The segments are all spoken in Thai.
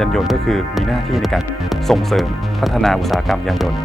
ยานยนต์ก็คือมีหน้าที่ในการส่งเสริมพัฒนาอุตสาหกรรมยานยนต์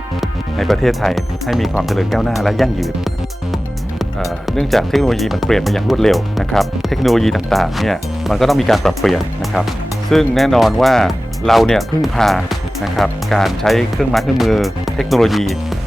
ในประเทศไทยให้มีความเจริญก้าวหน้าและยั่งยืนเนื่องจากเทคโนโลยีมันเปลี่ยนไปอย่างรวดเร็วนะครับ เทคโนโลยีต่างๆเนี่ยมันก็ต้องมีการปรับเปลี่ยนนะครับ ซึ่งแน่นอนว่าเราเนี่ยพึ่งพานะครับการใช้เครื่องไม้เครื่องมือ เทคโนโลยี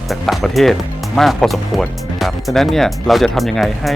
จากต่างประเทศมากพอสมควรนะครับฉะนั้นเนี่ยเราจะทำยังไงให้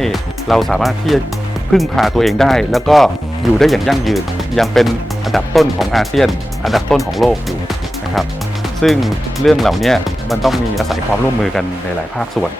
เราสามารถที่จะ พึ่งพาตัวเองได้ แล้วก็อยู่ได้อย่างยั่งยืน ยังเป็นอันดับต้นของอาเซียน อันดับต้นของโลกอยู่นะครับ ซึ่งเรื่องเหล่านี้มันต้องมีอาศัยความร่วมมือกันในหลายภาคส่วน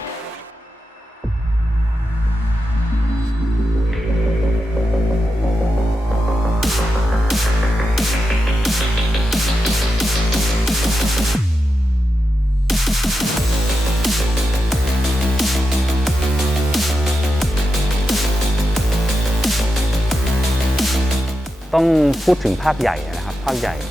ต้องพูดถึงภาคใหญ่นะครับภาคใหญ่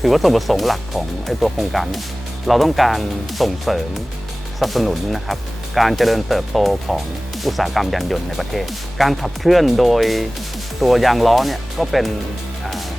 ถือว่าจุประสงค์หลักของไอตัวโครงการเนี่ยเราต้องการส่งเสริมสนับสนุนนะครับการเจริญเติบโตของอุตสาหกรรมยานยนต์ในประเทศ การขับเคลื่อนโดยตัวยางล้อเนี่ยก็เป็น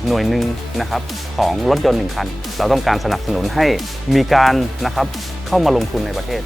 หน่วยหนึ่งนะครับของรถยนต์หนึ่งคัน เราต้องการสนับสนุนให้มีการนะครับเข้ามาลงทุนในประเทศ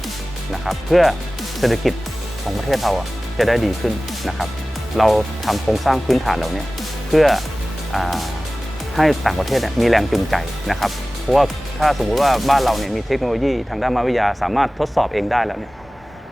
นะครับเพื่อเศรษฐกิจของประเทศเราจะได้ดีขึ้นนะครับ เราทำโครงสร้างพื้นฐานเหล่านี้เพื่อ ให้ต่างประเทศมีแรงจูงใจนะครับ เพราะว่าถ้าสมมุติว่าบ้านเราเนี่ยมีเทคโนโลยีทางด้านมาวิทยาสามารถทดสอบเองได้แล้วเนี่ย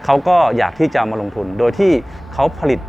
เขาก็อยากที่จะมาลงทุน โดยที่เขาผลิต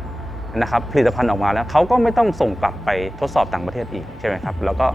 นะครับผลิตภัณฑ์ออกมาแล้วเขาก็ไม่ต้องส่งกลับไปทดสอบต่างประเทศอีกใช่ไหมครับแล้วก็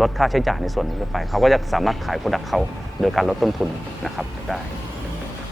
ลดค่าใช้จ่ายในส่วนนี้ไป เขาก็จะสามารถขายโปรดักต์เขาโดยการลดต้นทุนนะครับได้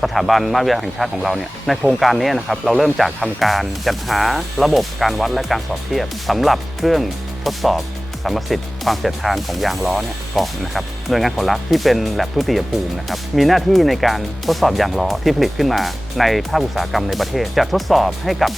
สถาบันมาวิทยาแห่งชาติของเราเนี่ยในโครงการนี้นะครับเราเริ่มจากทำการจัดหาระบบการวัดและการสอบเทียบสำหรับเครื่อง ทดสอบสมรรถสิทธิ์ความเสียดทานของยางล้อเนี่ยก่อนนะครับหน่วยงานของรัฐที่เป็นแลบทุติยภูมินะครับมีหน้าที่ในการทดสอบยางล้อที่ผลิตขึ้นมาในภาคอุตสาหกรรมในประเทศ จะทดสอบให้กับ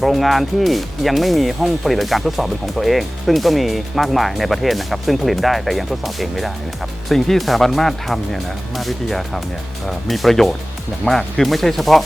โรงงานที่ยังไม่มีห้องผลิตหรือการทดสอบเป็นของตัวเอง ซึ่งก็มีมากมายในประเทศนะครับ ซึ่งผลิตได้แต่ยังทดสอบเองไม่ได้นะครับสิ่งที่สถาบันมาตรทำเนี่ยนะมาตรวิทยาทำเนี่ยมีประโยชน์อย่างมาก คือไม่ใช่เฉพาะ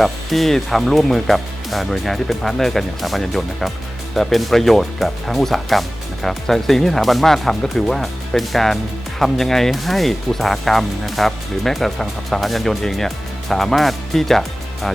กับที่ทำร่วมมือกับหน่วยงานที่เป็นพาร์ทเนอร์กันอย่างสถาบันยานยนต์นะครับ แต่เป็นประโยชน์กับทั้งอุตสาหกรรมนะครับสิ่งที่สถาบันมาตรทำก็คือว่าเป็นการทำยังไงให้อุตสาหกรรมนะครับหรือแม้กระทั่งสถาบันยานยนต์เองเนี่ยสามารถที่จะ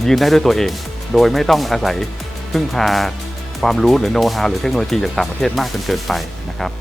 ยืนได้ด้วยตัวเอง โดยไม่ต้องอาศัยพึ่งพาความรู้หรือโน้ตฮาวหรือเทคโนโลยีจากต่างประเทศมากจนเกินไปนะครับ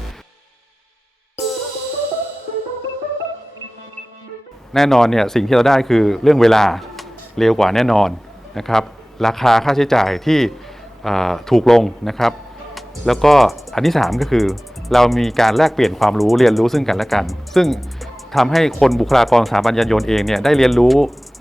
แน่นอนเนี่ยสิ่งที่เราได้คือเรื่องเวลาเร็วกว่าแน่นอนนะครับราคาค่าใช้จ่ายที่ ถูกลงนะครับ แล้วก็อันที่ 3 ก็คือ เรามีการแลกเปลี่ยนความรู้เรียนรู้ซึ่งกันและกัน ซึ่งทำให้คนบุคลากรสถาบันยานยนต์เองเนี่ยได้เรียนรู้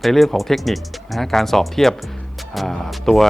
ในเรื่องของเทคนิคนะฮะการสอบเทียบตัว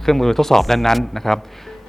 เครื่องมือทดสอบนั้นๆนะครับ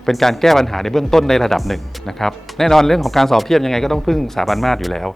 เป็นการแก้ปัญหาในเบื้องต้นในระดับหนึ่งนะครับแน่นอนเรื่องของการสอบเทียบยังไงก็ต้องพึ่งสถาบันมาตรอยู่แล้ว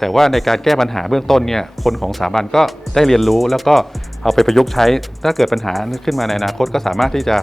แต่ว่าในการแก้ปัญหาเบื้องต้นเนี่ยคนของสถาบันก็ได้เรียนรู้ แล้วก็เอาไปประยุกต์ใช้ ถ้าเกิดปัญหาขึ้นมาในอนาคตก็สามารถที่จะ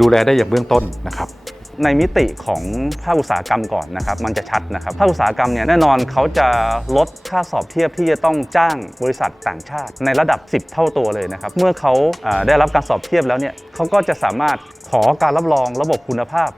ดูแลได้อย่างเบื้องต้นนะครับในมิติของภาคอุตสาหกรรมก่อนนะครับมันจะชัดนะครับภาคอุตสาหกรรมเนี่ยแน่นอนเขาจะลดค่าสอบเทียบที่จะต้องจ้างบริษัทต่างชาติ ในระดับ 10 เท่าตัวเลยนะครับเมื่อเขาได้รับการสอบเทียบแล้วเนี่ยเขาก็จะสามารถขอการรับรองระบบคุณภาพ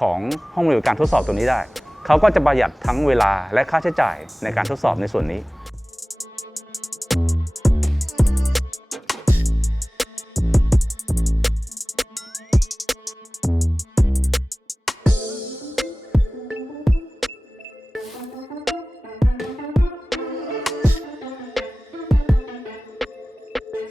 ของห้องบริการทดสอบตัวนี้ได้ เขาก็จะประหยัดทั้งเวลาและค่าใช้จ่ายในการทดสอบในส่วนนี้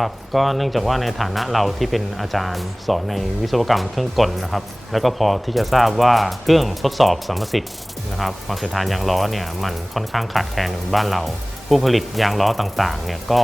ครับก็เนื่องจากว่าในฐานะเราที่เป็นอาจารย์สอนในวิศวกรรมเครื่องกลนะครับ แล้วก็พอที่จะทราบว่าเครื่องทดสอบสัมประสิทธิ์นะครับความเสียดทานยางล้อเนี่ยมันค่อนข้างขาดแคลนในบ้านเรา ผู้ผลิตยางล้อต่างๆเนี่ยก็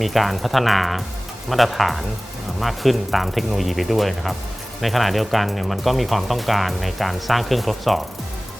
มีการพัฒนามาตรฐานมากขึ้นตามเทคโนโลยีไปด้วยนะครับ ในขณะเดียวกันเนี่ยมันก็มีความต้องการในการสร้างเครื่องทดสอบ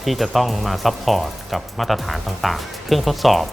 ที่จะต้องมาซัพพอร์ตกับมาตรฐานต่างๆ เครื่องทดสอบ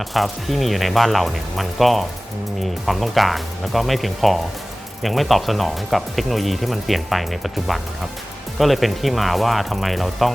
นะครับที่มีอยู่ในบ้านเราเนี่ยมันก็มีความต้องการ แล้วก็ไม่เพียงพอ ยังไม่ตอบสนองกับเทคโนโลยีที่มันเปลี่ยนไปในปัจจุบันครับก็เลยเป็นที่มาว่าทำไมเราต้อง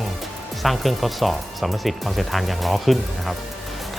สร้างเครื่องทดสอบสมรรถสิทธิ์ความเสียดทานอย่างล้อขึ้นนะครับ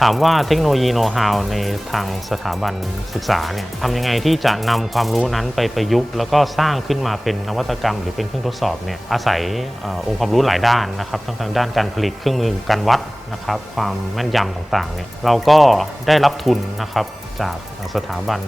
ถามว่าเทคโนโลยีโน้ตฮาวในทางสถาบันศึกษาเนี่ยทำยังไงที่จะนำความรู้นั้นไปประยุกต์ แล้วก็สร้างขึ้นมาเป็นนวัตกรรม หรือเป็นเครื่องทดสอบเนี่ยอาศัยออองค์ความรู้หลายด้านนะครับทั้งทางด้านการผลิตเครื่องมือการวัดนะครับความแม่นยำต่างๆเนี่ยเราก็ได้รับทุนนะครับจากสถาบัน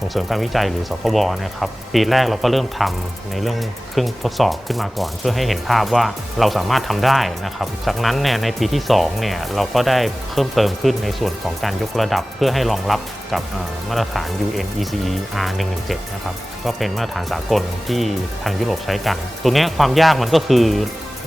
ส่งเสริมการวิจัยหรือสคบนะครับปีแรกเราก็เริ่มทำในเรื่องเครื่องทดสอบขึ้นมาก่อน เพื่อให้เห็นภาพว่าเราสามารถทำได้นะครับ จากนั้นเนี่ยในปีที่2เนี่ยเราก็ได้เพิ่มเติมขึ้นในส่วนของการยกระดับ เพื่อให้รองรับกับมาตรฐาน UN ECE R117 นะครับก็เป็นมาตรฐานสากลที่ทางยุโรปใช้กันตรงเนี้ความยากมันก็คือ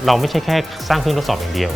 เราไม่ใช่แค่สร้างเครื่องทดสอบอย่างเดียว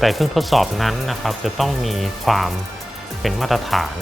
แต่เครื่องทดสอบนั้นนะครับจะต้องมีความเป็นมาตรฐาน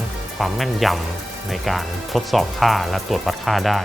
ความแม่นยำในการทดสอบค่าและตรวจวัดค่าได้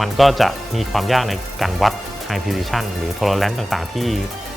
มันก็จะมีความยากในการวัด high precision หรือ tolerance ต่างๆ ที่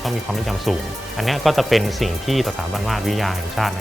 ต้องมีความแม่นยำสูง อันนี้ก็จะเป็นสิ่งที่สถาบันมาตรวิทยาแห่งชาติ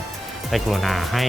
ได้กรุณาให้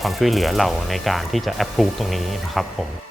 ความช่วยเหลือเราในการที่จะ approve ตรงนี้นะครับผม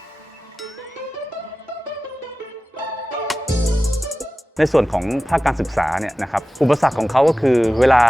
ในส่วนของภาคการศึกษาเนี่ยนะครับอุปสรรคของเขาก็คือเวลา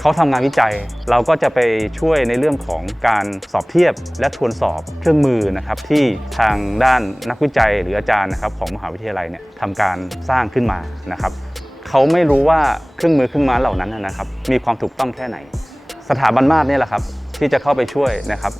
เขาทำงานวิจัย เราก็จะไปช่วยในเรื่องของการสอบเทียบ และทวนสอบเครื่องมือนะครับที่ทางด้านนักวิจัยหรืออาจารย์นะครับของมหาวิทยาลัยเนี่ยทำการสร้างขึ้นมานะครับเขาไม่รู้ว่าเครื่องมือเครื่องม้เหล่านั้นนะครับมีความถูกต้องแค่ไหน สถาบันมาตรเนี่ยแหละครับที่จะเข้าไปช่วยนะครับ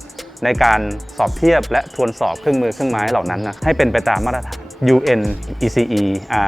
ในการสอบเทียบและทวนสอบเครื่องมือเครื่องไม้เหล่านั้นนะให้เป็นไปตามมาตรฐาน UN ECE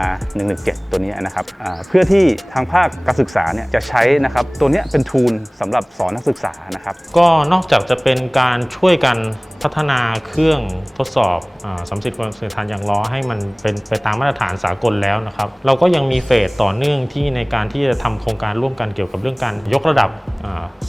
R 117 ตัวนี้นะครับเพื่อที่ทางภาคการศึกษาเนี่ยจะใช้นะครับตัวนี้เป็นทูลสำหรับสอนนักศึกษานะครับ ก็นอกจากจะเป็นการช่วยกันพัฒนาเครื่องทดสอบอสมสิทธิ์ความเสียทานยางล้อให้มันเป็นไปตามมาตรฐานสากลแล้วนะครับ เราก็ยังมีเฟสต่อเนื่องที่ในการที่จะทำโครงการร่วมกันเกี่ยวกับเรื่องการยกระดับ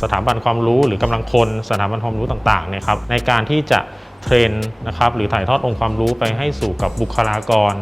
สถาบันความรู้ หรือกำลังคนสถาบันความรู้ต่างๆเนี่ยครับในการที่จะ เทรนนะครับหรือถ่ายทอดองค์ความรู้ไปให้สู่กับบุคลากร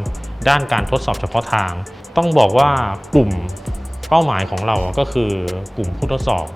ด้านการทดสอบเฉพาะทาง ต้องบอกว่ากลุ่มเป้าหมายของเราก็คือกลุ่มผู้ทดสอบ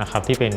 นะครับที่เป็น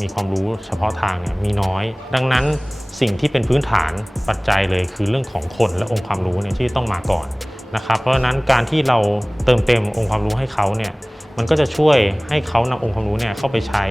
มีความรู้เฉพาะทางเนี่ยมีน้อย ดังนั้นสิ่งที่เป็นพื้นฐานปัจจัยเลยคือเรื่องของคนและองค์ความรู้เนี่ยที่ต้องมาก่อนนะครับเพราะฉะนั้นการที่เราเติมเต็มองค์ความรู้ให้เขาเนี่ยมันก็จะช่วยให้เขานำองค์ความรู้เนี่ยเข้าไปใช้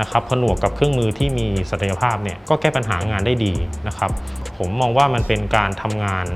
นะครับผนวกกับเครื่องมือที่มีศักยภาพเนี่ยก็แก้ปัญหางานได้ดีนะครับผมมองว่ามันเป็นการทำงาน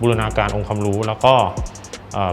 บูรณาการองค์ความรู้ แล้วก็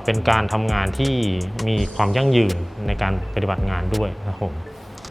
เป็นการทำงานที่มีความยั่งยืนในการปฏิบัติงานด้วยนะครับผม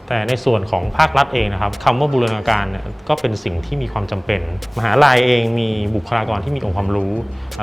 แต่ในส่วนของภาครัฐเองนะครับคำว่าบูรณาการเนี่ยก็เป็นสิ่งที่มีความจำเป็น มหาลัยเองมีบุคลากรที่มีองค์ความรู้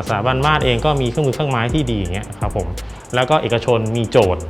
สถาบันมาตรเองก็มีเครื่องมือเครื่องไม้ที่ดีอย่างเงี้ยครับผมแล้วก็เอกชนมีโจทย์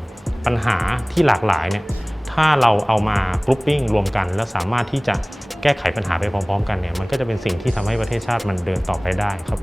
ปัญหาที่หลากหลายเนี่ย ถ้าเราเอามากรุ๊ปปิ้งรวมกัน แล้วสามารถที่จะแก้ไขปัญหาไปพร้อมๆ กันเนี่ยมันก็จะเป็นสิ่งที่ทำให้ประเทศชาติมันเดินต่อไปได้ครับ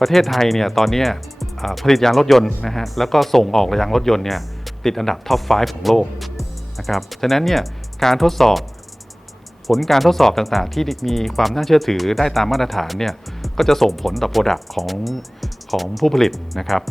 ประเทศไทยเนี่ยตอนนี้ผลิตยางรถยนต์นะฮะแล้วก็ส่งออกยางรถยนต์เนี่ยติดอันดับท็อป 5 ของโลกนะครับฉะนั้นเนี่ยการทดสอบผลการทดสอบต่างๆ ที่มีความน่าเชื่อถือได้ตามมาตรฐานเนี่ยก็จะส่งผลต่อโปรดักต์ของของผู้ผลิตนะครับ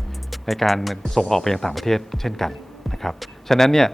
ในการส่งออกไปยังต่างประเทศเช่นกันนะครับฉะนั้นเนี่ย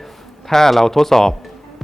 ถ้าเราทดสอบ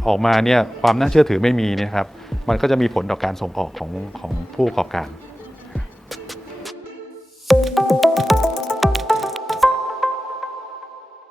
ออกมาเนี่ยความน่าเชื่อถือไม่มีนะครับ มันก็จะมีผลต่อการส่งออกของของผู้ประกอบการ